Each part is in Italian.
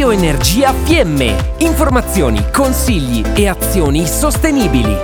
Bioenergia Fiemme. Informazioni, consigli e azioni sostenibili.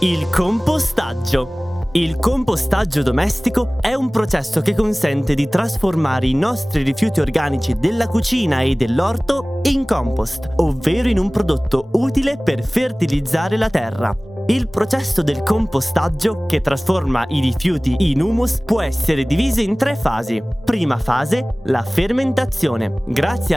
Il compostaggio. Il compostaggio domestico è un processo che consente di trasformare i nostri rifiuti organici della cucina e dell'orto in compost, ovvero in un prodotto utile per fertilizzare la terra. Il processo del compostaggio, che trasforma i rifiuti in humus, può essere diviso in tre fasi. Prima fase, la fermentazione. Grazie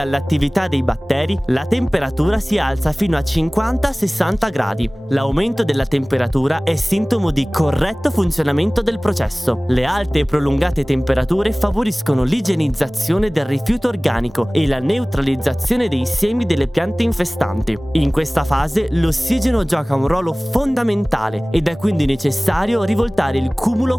all'attività dei batteri, la temperatura si alza fino a 50-60 gradi. L'aumento della temperatura è sintomo di corretto funzionamento del processo. Le alte e prolungate temperature favoriscono l'igienizzazione del rifiuto organico e la neutralizzazione dei semi delle piante infestanti. In questa fase l'ossigeno gioca un ruolo fondamentale fondamentale ed è quindi necessario rivoltare il cumulo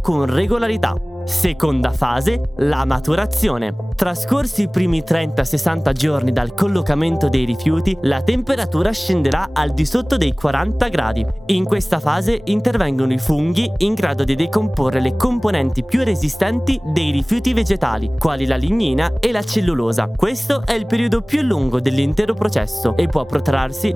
con regolarità. Seconda fase, la maturazione. Trascorsi i primi 30-60 giorni dal collocamento dei rifiuti, la temperatura scenderà al di sotto dei 40 gradi. In questa fase intervengono i funghi in grado di decomporre le componenti più resistenti dei rifiuti vegetali, quali la lignina e la cellulosa. Questo è il periodo più lungo dell'intero processo e può protrarsi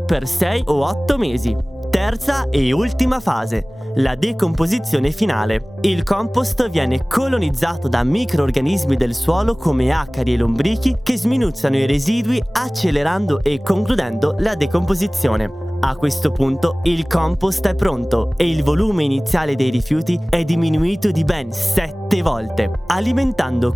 per 6 o 8 mesi. Terza e ultima fase, la decomposizione finale. Il compost viene colonizzato da microorganismi del suolo come acari e lombrichi che sminuzzano i residui accelerando e concludendo la decomposizione. A questo punto il compost è pronto e il volume iniziale dei rifiuti è diminuito di ben 7 volte. Alimentando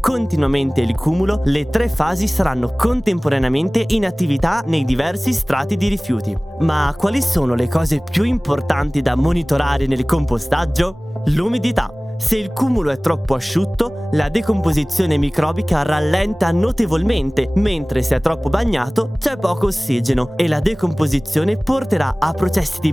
continuamente il cumulo, le tre fasi saranno contemporaneamente in attività nei diversi strati di rifiuti. Ma quali sono le cose più importanti da monitorare nel compostaggio? L'umidità. Se il cumulo è troppo asciutto, la decomposizione microbica rallenta notevolmente, mentre se è troppo bagnato c'è poco ossigeno e la decomposizione porterà a processi di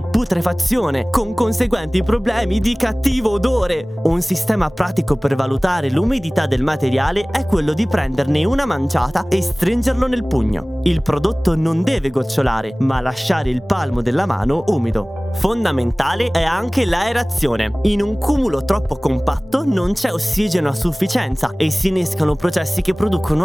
putrefazione con conseguenti problemi di cattivo odore. Un sistema pratico per valutare l'umidità del materiale è quello di prenderne una manciata e stringerlo nel pugno. Il prodotto non deve gocciolare, ma lasciare il palmo della mano umido. Fondamentale è anche l'aerazione. In un cumulo troppo compatto non c'è ossigeno a sufficienza e si innescano processi che producono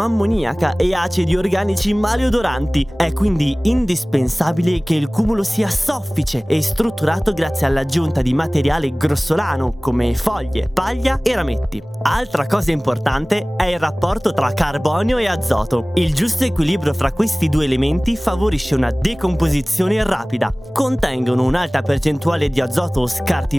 ammoniaca e acidi organici maleodoranti. È quindi indispensabile che il cumulo sia soffice e strutturato grazie all'aggiunta di materiale grossolano come foglie, paglia e rametti. Altra cosa importante è il rapporto tra carbonio e azoto. Il giusto equilibrio fra questi due elementi favorisce una decomposizione rapida. Contengono un'alta percentuale di azoto o scarti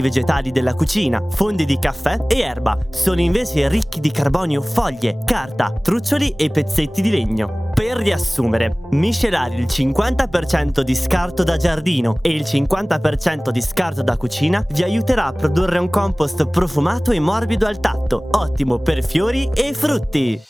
vegetali della cucina, fondi di caffè e erba. Sono invece ricchi di carbonio foglie, carta, truccioli e pezzetti di legno. Per riassumere, miscelare il 50% di scarto da giardino e il 50% di scarto da cucina vi aiuterà a produrre un compost profumato e morbido al tatto, ottimo per fiori e frutti.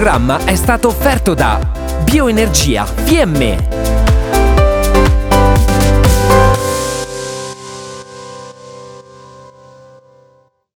Programma è stato offerto da Bioenergia Fiemme